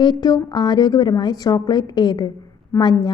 ഏറ്റവും ആരോഗ്യപരമായ ചോക്ലേറ്റ് ഏത്? മഞ്ഞ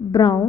ബ്രൗൺ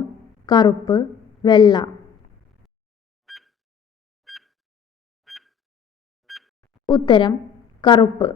കറുപ്പ് വെള്ള. ഉത്തരം കറുപ്പ്.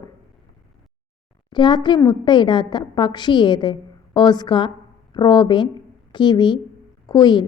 രാത്രി മുട്ടയിടാത്ത പക്ഷി ഏത്? ഓസ്കാർ റോബിൻ കിവി കുയിൽ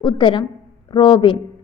ഉത്തരം റോബിൻ.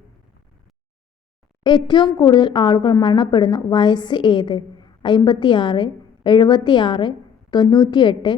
ഏറ്റവും കൂടുതൽ ആളുകൾ മരണപ്പെടുന്ന വയസ്സ് ഏത്? അമ്പത്തിയാറ് എഴുപത്തിയാറ് തൊണ്ണൂറ്റിയെട്ട്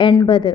എൺപത്.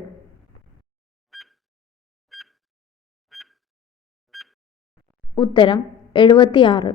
ഉത്തരം എഴുപത്തിയാറ്.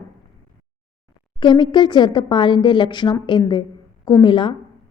കെമിക്കൽ ചേർത്ത പാലിന്റെ ലക്ഷണം എന്ത്? കുമിള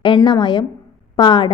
എണ്ണമയം പാട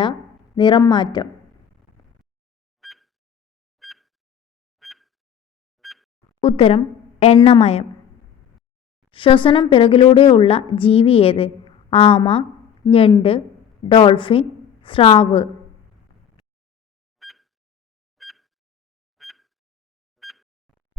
നിറം മാറ്റം ഉത്തരം എണ്ണമയം. ശ്വസനം പിറകിലൂടെയുള്ള ജീവി ഏത്? ആമ ഞണ്ട് ഡോൾഫിൻ സ്രാവ്.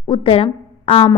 ഉത്തരം ആമ.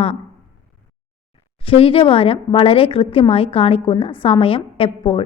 ശരീരഭാരം വളരെ കൃത്യമായി കാണിക്കുന്ന സമയം എപ്പോൾ?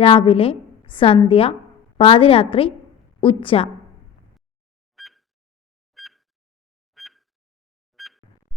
രാവിലെ സന്ധ്യ പാതിരാത്രി ഉച്ച.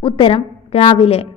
ഉത്തരം രാവിലെ.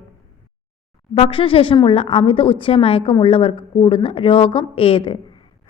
ഭക്ഷണശേഷമുള്ള അമിത ഉച്ചമയക്കമുള്ളവർക്ക് കൂടുന്ന രോഗം ഏത്?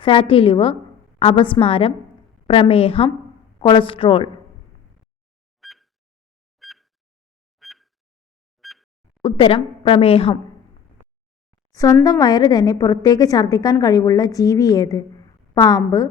ഫാറ്റി ലിവർ അപസ്മാരം പ്രമേഹം കൊളസ്ട്രോൾ. ഉത്തരം പ്രമേഹം. സ്വന്തം വയറ് തന്നെ പുറത്തേക്ക് ഛർദ്ദിക്കാൻ കഴിവുള്ള ജീവി ഏത്? പാമ്പ്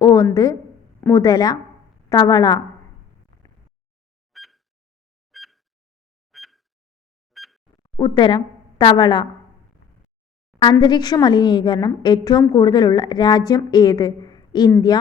ഓന്ത് മുതല തവള. ഉത്തരം തവള. അന്തരീക്ഷ മലിനീകരണം ഏറ്റവും കൂടുതലുള്ള രാജ്യം ഏത്? ഇന്ത്യ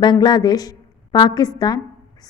ബംഗ്ലാദേശ് പാകിസ്ഥാൻ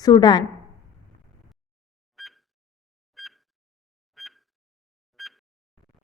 സുഡാൻ.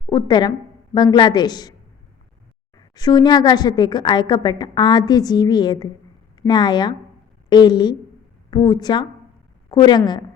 ഉത്തരം ബംഗ്ലാദേശ്. ശൂന്യാകാശത്തേക്ക് അയക്കപ്പെട്ട ആദ്യ ജീവി ഏത്? നായ എലി പൂച്ച കുരങ്ങ്.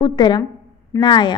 ഉത്തരം നായ.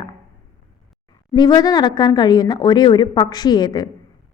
നിവത നടക്കാൻ കഴിയുന്ന ഒരേ ഒരു പക്ഷി ഏത്?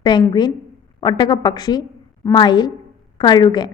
പെൻഗ്വിൻ ഒട്ടകപ്പക്ഷി മയിൽ കഴുകൻ.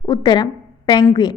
ഉത്തരം പെൻഗ്വിൻ.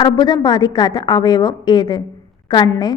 അർബുദം ബാധിക്കാത്ത അവയവം ഏത്? കണ്ണ്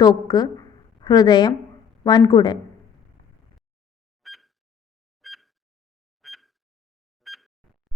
തൊക്ക് ഹൃദയം വൻകുടൽ.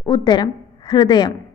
ഉത്തരം ഹൃദയം.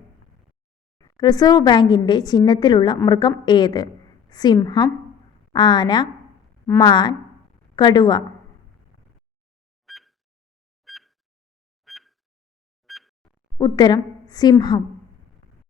റിസർവ് ബാങ്കിന്റെ ചിഹ്നത്തിലുള്ള മൃഗം ഏത്? സിംഹം ആന മാൻ കടുവ. ഉത്തരം സിംഹം.